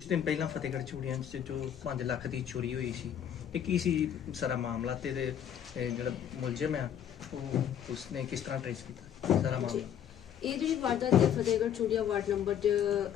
ਦਿਨ ਪਹਿਲਾਂ ਫਤਿਹਗੜ੍ਹ ਚੂੜੀਆਂ 'ਚ ਜੋ 5 ਲੱਖ ਦੀ ਚੋਰੀ ਹੋਈ ਸੀ ਤੇ ਕੀ ਸੀ ਸਾਰਾ ਮਾਮਲਾ ਤੇ ਇਹਦੇ, ਇਹ ਜਿਹੜਾ ਮੁਲਜ਼ਮ ਆ ਉਹ ਉਸਨੇ ਕਿਸ ਤਰ੍ਹਾਂ ਟ੍ਰੇਸ ਕੀਤਾ? ਸਾਰਾ ਮਾਮਲਾ। ਇਹ ਜਿਹੜੀ ਵਾਰਦਾਤ ਹੈ Fatehgarh Churian ward number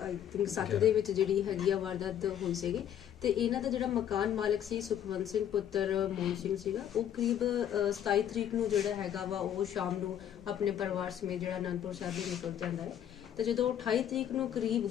I think 7 ਦੇ ਵਿੱਚ ਜਿਹੜੀ ਹੈਗੀ ਆ ਵਾਰਦਾਤ ਹੋਈ ਸੀਗੀ ਤੇ ਇਹਨਾਂ ਦਾ ਜਿਹੜਾ ਮਕਾਨ ਮਾਲਕ ਸੀ ਸੁਖਵੰਤ ਸਿੰਘ ਪੁੱਤਰ ਮੋਹਨ ਸਿੰਘ ਸੀਗਾ ਉਹ ਕਰੀਬ ਅ, 27 ਤਰੀਕ ਨੂੰ ਜਿਹੜਾ ਹੈਗਾ ਵਾ ਉਹ ਸ਼ਾਮ ਨੂੰ ਆਪਣੇ ਪਰਿਵਾਰ ਸਮੇਤ ਜਿਹੜਾ ਅਨੰਦਪੁਰ ਸਾਹਿਬ ਦੇ ਨਿਕਲ ਜਾਂਦਾ ਹੈ। ਤੇ ਜਦੋਂ 28 ਤਰੀਕ ਨੂੰ ਕਰੀਬ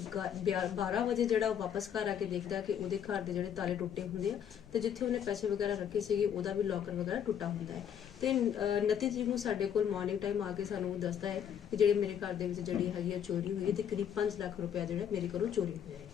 12 ਵਜੇ ਜਿਹੜਾ ਉਹ ਵਾਪਸ ਘਰ ਆ ਕੇ ਦੇਖਦਾ ਕਿ ਉਹਦੇ ਘਰ ਦੇ ਜਿਹੜੇ ਤਾਲੇ ਟੁੱਟੇ ਹੁੰਦੇ ਆ ਤੇ ਜਿੱਥੇ ਉਹਨੇ ਪੈਸੇ ਵਗੈਰਾ ਰੱਖੇ ਸੀਗੇ ਉਹਦਾ ਵੀ ਲੋਕਰ ਵਗੈਰਾ ਟੁੱਟਾ ਹੁੰਦਾ ਹੈ। ਤੇ ਅ, 29 ਨੂੰ ਸਾਡੇ ਕੋਲ ਮਾਰਨਿੰਗ ਟਾਈਮ ਆ ਕੇ ਸਾਨੂੰ ਦੱਸਦਾ ਹੈ ਕਿ ਜਿਹੜੇ ਮੇਰੇ ਘਰ ਦੇ ਵਿੱਚ ਜਿਹੜੀ ਹੈਗੀ ਆ ਚੋਰੀ ਹੋਈ ਤੇ ਕਰੀਬ 5 ਲੱਖ ਰੁਪਏ ਜਿਹੜਾ ਮੇਰੇ ਘਰੋਂ ਚੋਰੀ ਹੋਇਆ ਹੈ।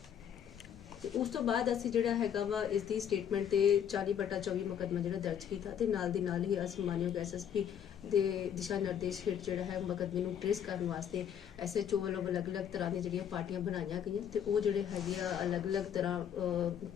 ਤੇ ਉਸ ਤੋਂ ਬਾਅਦ ਅਸੀਂ ਜਿਹੜਾ ਹੈਗਾ ਵਾ ਇਸ ਦੀ ਸਟੇਟਮੈਂਟ ਤੇ 40 ਬਟਾ 24 ਮੁਕੱਦਮਾ ਜਿਹੜਾ ਦਰਜ ਕੀਤਾ ਤੇ ਨਾਲ ਦੀ ਨਾਲ ਹੀ ਅਸੀਂ ਮਾਨਯੋਗ ਐਸਐਸਪੀ ਦੇ ਦਿਸ਼ਾ ਨਿਰਦੇਸ਼ ਹੇਠ ਜਿਹੜਾ ਹੈ ਮੁਕੱਦਮੇ ਨੂੰ ਟ੍ਰੇਸ ਕਰਨ ਵਾਸਤੇ ਐਸਐਚਓ ਵੱਲੋਂ ਅਲੱਗ-ਅਲੱਗ ਤਰ੍ਹਾਂ ਦੀਆਂ ਜਿਹੜੀਆਂ ਪਾਰਟੀਆਂ ਬਣਾਈਆਂ ਗਈਆਂ ਤੇ ਉਹ ਜਿਹੜੇ ਹੈਗੇ ਆ ਅਲੱਗ-ਅਲੱਗ ਤਰ੍ਹਾਂ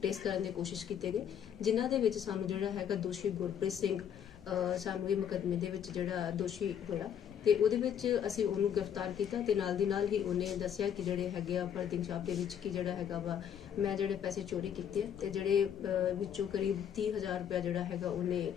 ਟ੍ਰੇਸ ਕਰਨ ਦੀ ਕੋਸ਼ਿਸ਼ ਕੀਤੀ ਗਈ ਜਿਨ੍ਹਾਂ ਦੇ ਵਿੱਚ ਸਾਨੂੰ ਜਿਹੜਾ ਹੈਗਾ ਦੋਸ਼ੀ ਗੁਰਪ੍ਰੀਤ ਸਿੰਘ ਸਾਨੂੰ ਇਹ ਮੁਕੱਦਮੇ ਦੇ ਵਿੱਚ ਜਿਹੜਾ ਦੋਸ਼ੀ ਹੋਇਆ। ਤੇ ਉਹਦੇ ਵਿੱਚ ਅਸੀਂ ਉਹਨੂੰ ਗ੍ਰਿਫਤਾਰ ਕੀਤਾ ਤੇ ਨਾਲ ਦੀ ਨਾਲ ਹੀ ਉਹਨੇ ਦੱਸਿਆ ਕਿ ਜਿਹੜੇ ਹੈਗੇ ਆ ਪਰਦਿਨ ਸ਼ਾਪ ਦੇ ਵਿੱਚ ਕਿ ਜਿਹੜਾ ਹੈਗਾ ਵਾ ਮੈਂ ਜਿਹੜੇ ਪੈਸੇ ਚੋਰੀ ਕੀਤੇ ਤੇ ਜਿਹੜੇ ਵਿੱਚੋਂ ਕਰੀਬ 30000 ਰੁਪਏ ਜਿਹੜਾ ਹੈਗਾ ਉਹਨੇ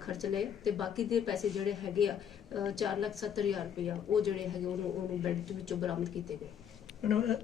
ਖਰਚ ਲਏ ਤੇ ਬਾਕੀ ਦੇ ਪੈਸੇ ਜਿਹੜੇ ਹੈਗੇ ਆ 470000 ਰੁਪਏ ਉਹ ਜਿਹੜੇ ਹੈਗੇ ਉਹਨੂੰ ਉਹਨੂੰ ਬੈਂਕ ਦੇ ਵਿੱਚੋਂ ਬਰਾਮਦ ਕੀਤੇ ਗਏ।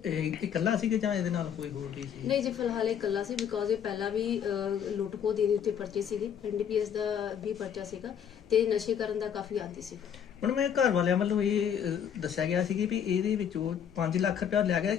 ਇਹ ਇਕੱਲਾ ਸੀ ਕਿ ਜਾਂ ਇਹਦੇ ਨਾਲ ਕੋਈ ਹੋਰ ਵੀ ਸੀ? ਨਹੀਂ ਜੀ ਫਿਲਹਾਲ ਇਹ ਇਕੱਲਾ ਸੀ ਬਿਕੋਜ਼ ਇਹ ਪਹਿਲਾਂ ਵੀ ਅਹ, ਲੁੱਟ ਖੋਹ ਦੇ ਉੱਤੇ ਪਰਚੇ ਸੀਗੇ। ਐਨਡੀਪੀਐਸ ਦਾ ਵੀ ਪਰਚਾ ਸੀਗਾ। ਤੇ ਨਸ਼ੇ ਕਰਨ ਦਾ ਕਾਫੀ ਆਦੀ ਸੀ। ਹੁਣ ਮੈਂ ਘਰ ਵਾਲਿਆਂ ਵੱਲੋਂ ਇਹ ਅਹ, ਦੱਸਿਆ ਗਿਆ ਸੀ ਕਿ ਵੀ ਇਹਦੇ ਵਿੱਚੋਂ 5 ਲੱਖ ਰੁਪਇਆ ਲਿਆ ਗਿਆ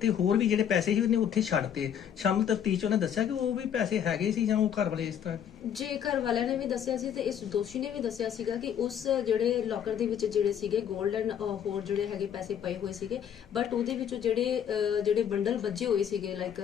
ਤੇ ਹੋਰ ਵੀ ਜਿਹੜੇ ਪੈਸੇ ਸੀ ਉਹਨੇ ਉੱਥੇ ਛੱਡਤੇ ਸ਼ਾਮ ਤਫਤੀਸ਼ ਉਹਨੇ ਦੱਸਿਆ ਕਿ ਉਹ ਵੀ ਪੈਸੇ ਹੈਗੇ ਸੀ ਜਾਂ ਉਹ ਘਰ ਵਾਲੇ ਇਸ ਤਰ੍ਹਾਂ ਜੇ ਘਰ ਵਾਲਿਆਂ ਨੇ ਵੀ ਦੱਸਿਆ ਸੀ ਤੇ ਇਸ ਦੋਸ਼ੀ ਨੇ ਵੀ ਦੱਸਿਆ ਸੀਗਾ ਕਿ ਉਸ ਜਿਹੜੇ ਲੋਕਰ ਦੇ ਵਿੱਚ ਜਿਹੜੇ ਸੀਗੇ 골ਡ ਐਂਡ ਹੋਰ ਜਿਹੜੇ ਹੈਗੇ ਪੈਸੇ ਪਏ ਹੋਏ ਸੀਗੇ ਬਟ ਉਹਦੇ ਵਿੱਚੋਂ ਜਿਹੜੇ ਅਹ, ਜਿਹੜੇ ਬੰਡਲ ਵੱਜੇ ਹੋਏ ਸੀਗੇ ਲਾਈਕ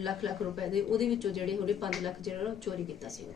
ਲੱਖ ਲੱਖ ਰੁਪਏ ਦੇ ਉਹਦੇ ਵਿੱਚੋਂ ਜਿਹੜੇ ਉਹਨੇ 5 ਲੱਖ ਜਿਹੜਾ ਉਹ ਚੋਰੀ ਕੀਤਾ ਸੀਗਾ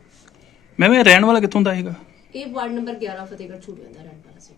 ਮੈਂ ਇਹ ਰਹਿਣ ਵਾਲਾ ਕਿੱਥੋਂ ਦਾ ਹੈਗਾ? ਇਹ ਵਾਰਡ ਨੰਬਰ 11 ਫਤਿਹਗੜ੍ਹ ਚੂੜੀਆਂ ਦਾ ਰਹਿਣ ਵਾਲਾ ਸੀ।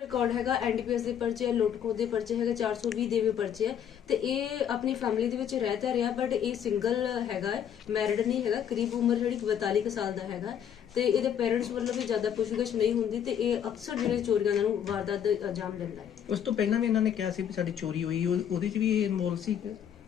ਰਿਕਾਰਡ ਹੈਗਾ ਐਨਡੀਪੀਐਸ ਦੇ ਪਰਚੇ ਹੈ ਲੁੱਟਖੋ ਦੇ ਪਰਚੇ ਹੈਗੇ 420 ਦੇ ਵੀ ਪਰਚੇ ਹੈ। ਤੇ ਇਹ ਆਪਣੀ ਫੈਮਿਲੀ ਦੇ ਵਿੱਚ ਰਹਿ ਤਾਂ ਰਿਹਾ ਬਟ ਇਹ ਸਿੰਗਲ ਹੈਗਾ ਮੈਰਿਡ ਨਹੀਂ ਹੈਗਾ ਕਰੀਬ ਉਮਰ ਜਿਹੜੀ 42 ਕੁ ਸਾਲ ਦਾ ਹੈਗਾ। ਤੇ ਇਹਦੇ ਪੇਰੈਂਟਸ ਵੱਲੋਂ ਵੀ ਜ਼ਿਆਦਾ ਪੁੱਛਗਿੱਛ ਨਹੀਂ ਹੁੰਦੀ ਤੇ ਇਹ ਅਕਸਰ ਜਿਹੜੇ ਚੋਰੀਆਂ ਨੂੰ ਵਾਰਦਾਤ ਦਾ ਅੰਜਾਮ ਦਿੰਦਾ ਹੈ। ਉਸ ਤੋਂ ਪਹਿਲਾਂ ਵੀ ਇਹਨਾਂ ਨੇ ਕਿਹਾ ਸੀ ਵੀ ਸਾਡੀ ਚੋਰੀ ਹੋਈ ਉਹ- ਉਹਦੇ 'ਚ ਵੀ ਇਹ ਇਨਵੋਲ ਸੀ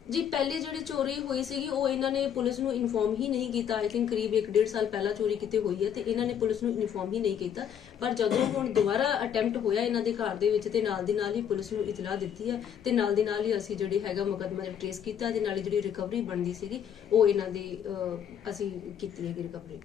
ਜੀ ਪਹਿਲੀ ਜਿਹੜੀ ਚੋਰੀ ਹੋਈ ਸੀਗੀ ਉਹ ਇਹਨਾਂ ਨੇ ਪੁਲਿਸ ਨੂੰ ਇਨਫੋਰਮ ਹੀ ਨਹੀਂ ਕੀਤਾ। ਆਈ ਥਿੰਕ ਕਰੀਬ 1.5 ਸਾਲ ਪਹਿਲਾਂ ਚੋਰੀ ਕੀਤੀ ਹੋਈ ਹੈ ਤੇ ਇਹਨਾਂ ਨੇ ਪੁਲਿਸ ਨੂੰ ਇਨਫੋਰਮ ਹੀ ਨਹੀਂ ਕੀਤਾ। ਪਰ ਜਦੋਂ ਹੁਣ ਦੁਬਾਰਾ ਅਟੈਂਪਟ ਹੋਇਆ ਇਹਨਾਂ ਦੇ ਘਰ ਦੇ ਵਿੱਚ ਤੇ ਨਾਲ ਦੀ ਨਾਲ ਹੀ ਪੁਲਿਸ ਨੂੰ ਇਤਲਾਹ ਦਿੱਤੀ ਹੈ ਤੇ ਨਾਲ ਦੀ ਨਾਲ ਹੀ ਅਸੀਂ ਜਿਹੜੀ ਹੈਗਾ ਮੁਕੱਦਮਾ ਟ੍ਰੇਸ ਕੀਤਾ ਤੇ ਨਾਲ ਹੀ ਜਿਹੜੀ ਰਿਕਵਰੀ ਬਣਦੀ ਸੀਗੀ ਉਹ ਇਹਨਾਂ ਦੀ ਅਸੀਂ ਕੀਤੀ ਹੈਗੀ ਰਿਕਵਰੀ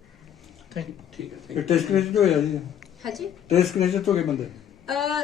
ਥੈਂਕ ਯੂ ਠੀਕ ਹੈ ਇਹ ਟੈਸਟ ਕ੍ਰੈਡਿਟ ਹੋਇਆ ਜੀ? ਹਾਂਜੀ? ਟੈਸਟ ਕ੍ਰੈਡਿਟ ਹੋ ਗਏ ਬੰਦੇ?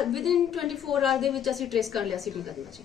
ਵਿਦਿਨ 24 ਆਵਰ ਦੇ ਵਿੱਚ ਅਸੀਂ ਟ੍ਰੇਸ ਕਰ ਲਿਆ ਸੀ ਮੁਕੱਦਮਾ ਜੀ।